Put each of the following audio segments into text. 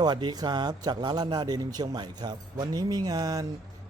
สวัสดีครับ จากร้านลานาเดนิมเชียงใหม่ครับ วันนี้มีงาน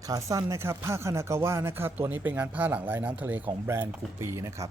ขาสั้นนะครับ ผ้าคานากาวะนะครับ ตัวนี้เป็นงานผ้าหลังลายน้ำทะเลของแบรนด์กูปีนะครับ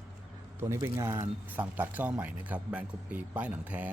ตัวนี้เป็นงานสั่งตัดเข้ามาใหม่นะครับ แบรนด์กูปี ป้ายหนังแท้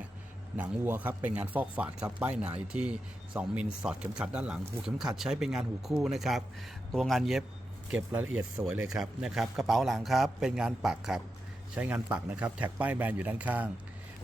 หนังวัวครับ เป็นงานฟอกฝาดครับ ป้ายหนาอยู่ที่ 2 มิลสอดเข็มขัดด้านหลัง หูเข็มขัดใช้เป็นงานหูคู่นะครับ ตัวงานเย็บเก็บรายละเอียดสวยเลยครับนะครับ กระเป๋าหลังครับ เป็นงานปักครับ ใช้งานปักนะครับ แท็กป้ายแบรนด์อยู่ด้านข้าง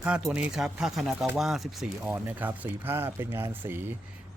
ผ้าตัวนี้ครับผ้าคานากาวะ14 ออนนะครับสีผ้าเป็นงานสี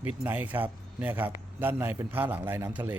มิดไนท์ครับเนี่ยครับด้านในเป็นผ้าหลังลายน้ำทะเล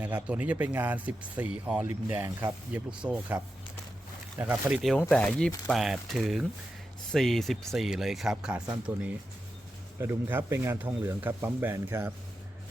นะครับตัวนี้จะเป็นงาน 14 ออนริมแดงครับเย็บลูกโซ่ครับนะครับผลิตเอวตั้งแต่ 28 ถึง 44 เลยครับ ขาสั้นตัวนี้กระดุมครับเป็นงานทองเหลืองครับปั๊มแบนครับ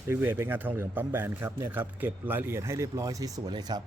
รีเวทเป็นงานทองเหลืองปั๊มแบนครับเนี่ยครับเก็บรายละเอียดให้เรียบร้อยสวยๆเลยครับ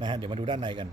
นะฮะเดี๋ยวมาดูด้านในกัน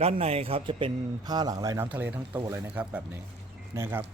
ด้านในครับจะเป็นผ้าหลังลายน้ำทะเลทั้งตัวเลยนะครับ แบบนี้นะครับ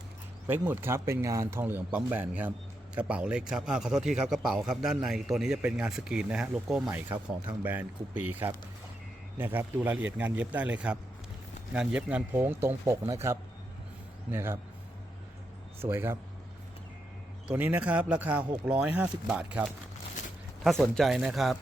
เฟกหมุดครับเป็นงานทองเหลืองปั๊มแบนครับกระเป๋าเล็กครับอ่าขอโทษทีครับกระเป๋าครับด้านในตัวนี้จะเป็นงานสกรีนนะฮะโลโก้ใหม่ครับของทางแบรนด์คูปีครับเนี่ยครับดูรายละเอียดงานเย็บได้เลยครับ งานเย็บงานโพ้งตรงปกนะครับเนี่ยครับ สวยครับ ตัวนี้นะครับราคา 650 บาทครับ ถ้าสนใจนะครับ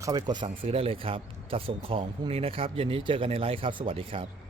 เข้าไปกดสั่งซื้อได้เลยครับ จัดส่งของพรุ่งนี้นะครับเย็นนี้เจอกันในไลฟ์ครับ สวัสดีครับ